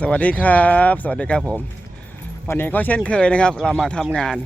สวัสดีครับ สวัสดีครับผม วันนี้ก็เช่นเคยนะครับ เรามาทำงาน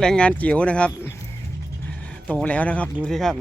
แรงงานจิ๋วนะครับโตแล้วนะครับอยู่ที่ครับ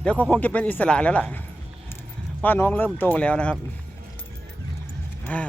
เดี๋ยวเขาคงจะเป็นอิสระแล้วล่ะเพราะน้องเริ่มโตแล้วนะครับ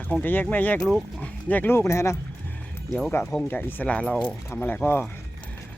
คงจะแยกแม่แยกลูก แยกลูกนะฮะนะเดี๋ยวก็คงจะอิสระเราทำอะไรก็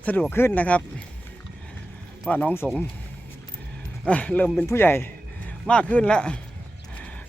สะดวกขึ้นนะครับเพราะน้องสงเริ่มเป็นผู้ใหญ่มากขึ้นแล้ว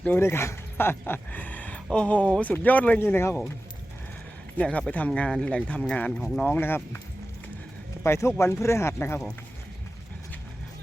ดูดิครับ โอ้โห สุดยอดเลยจริงนะครับผม เนี่ยครับไปทำงานแหล่งทำงานของน้องนะครับ จะไปทุกวันพฤหัสนะครับผม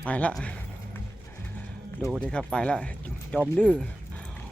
ไปละ ดูดิครับไปละจอมดื้อ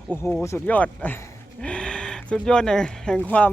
โอ้โห สุดยอด สุดยอดในแห่งความ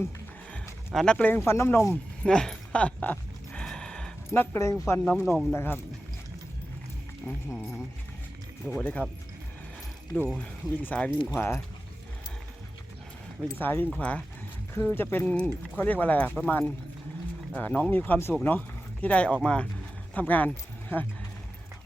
นักเลงฟันน้ำนมนะนักเลงฟันน้ำนมนะครับดูดิครับ ดูวิ่งซ้ายวิ่งขวา วิ่งซ้ายวิ่งขวา คือจะเป็นเขาเรียกว่าอะไรอะประมาณน้องมีความสุขเนาะที่ได้ออกมาทำงาน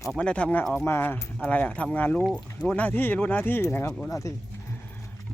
ออกมาได้ทำงานออกมาอะไรอะทำงานรู้รู้หน้าที่รู้หน้าที่นะครับ รู้หน้าที่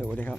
ดูดิครับ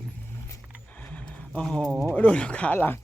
โอ้โหดูขาหลัง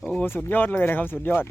โอ้โหสุดยอดเลยนะครับ สุดยอด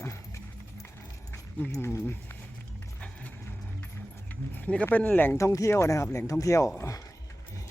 นี่ก็เป็นแหล่งท่องเที่ยวนะครับ แหล่งท่องเที่ยว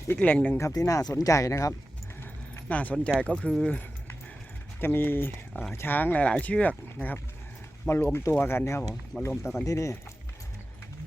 อีกแหล่งหนึ่งครับที่น่าสนใจนะครับ น่าสนใจก็คือจะมีช้างหลาย ๆ เชือกนะครับ มารวมตัวกันนะครับผมมารวมตัวกันที่นี่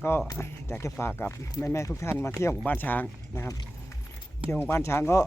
ก็อยากจะฝากกับแม่ ๆ ทุกท่านมาเที่ยวหมู่บ้านช้างนะครับ เที่ยวหมู่บ้านช้างก็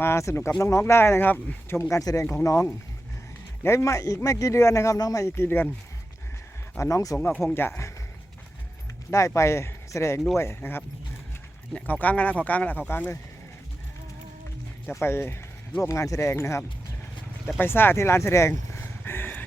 มาสนุกกับน้อง ๆ ได้นะครับ ชมการแสดงของน้องเดี๋ยวมาอีกไม่กี่เดือนนะครับ น้องมาอีกกี่เดือนอน้องสงก็คงจะได้ไปแสดงด้วยนะครับ เนี่ยเขากลางกันนะเขากลางกันละเขากลางเลย จะไปร่วมงานแสดงนะครับ จะไปซ่าที่ร้านแสดง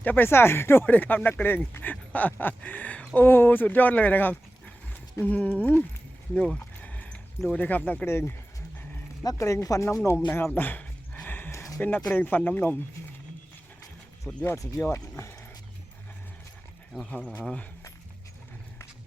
จะไปซ่าดูเลยครับนักเกรงโอ้สุดยอดเลยนะครับอดูดูดิครับนักเกรงนักเกรงฟันน้ำนมนะครับ เป็นนักเกรงฟันน้ำนม สุดยอดสุดยอดอ้โห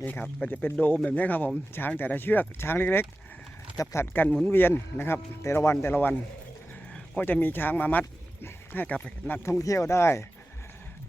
นี่ครับมันจะเป็นโดมแบบนี้ครับผมช้างแต่ละเชือกช้างเล็กๆ จับถัดกันหมุนเวียนนะครับ แต่ละวันแต่ละวันก็จะมีช้างมามัดให้กับนักท่องเที่ยวได้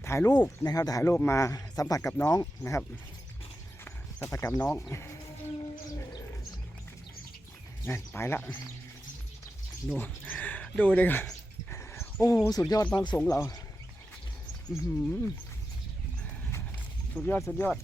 ถ่ายรูปนะครับถ่ายรูปมาสัมผัสกับน้องนะครับ สัมผัสกับน้องนั่นไปละดูดูเลยครับโอ้สุดยอดมากสงเราอื้อหือสุดยอดสุดยอด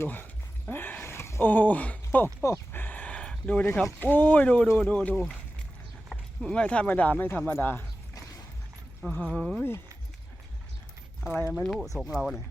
ดูโอ้โหดูดิครับอุ้ยดูดูดูดูไม่ธรรมดาไม่ธรรมดาโอ้โหยอะไรไม่รู้สงเราเนี่ย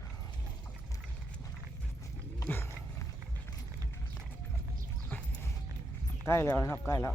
ใกล้แล้วนะครับ ใกล้แล้ว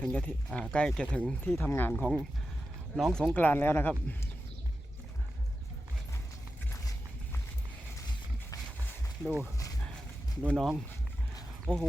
ถึงจะที่อ่าใกล้จะถึงที่ทำงานของน้องสงกรานต์แล้วนะครับ ดู ดูน้อง โอ้โห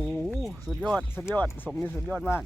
สุดยอด สุดยอด สมนี่สุดยอดมาก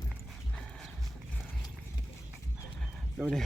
ดูดิ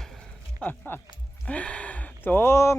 สง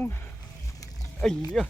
ไอ้เหี้ย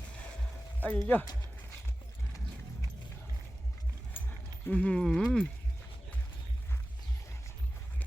ไอ้เหี้ยอือหือ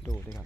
ดูดิครับ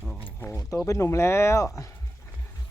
โอ้โห โตเป็นหนุ่มแล้ว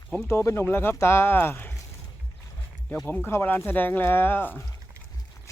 ผมโตเป็นหนุ่มแล้วครับตา เดี๋ยวผมเข้าร้านแสดงแล้ว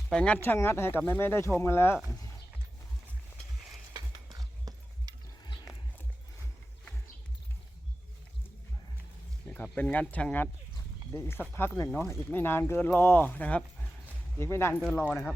ไปงัดช่างงัดให้กับแม่ๆได้ชมกันแล้ว นี่ครับเป็นงัดช่างงัดเดี๋ยวอีกสักพักหนึ่งเนาะอีกไม่นานเกินรอนะครับ อีกไม่นานเกินรอนะครับ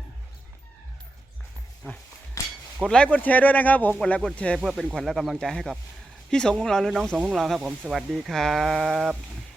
กดไลค์กดแชร์ด้วยนะครับ ผมกดไลค์กดแชร์เพื่อเป็นขวัญและกำลังใจให้กับพี่สงของเราหรือน้องสงของเราครับ ผมสวัสดีครับ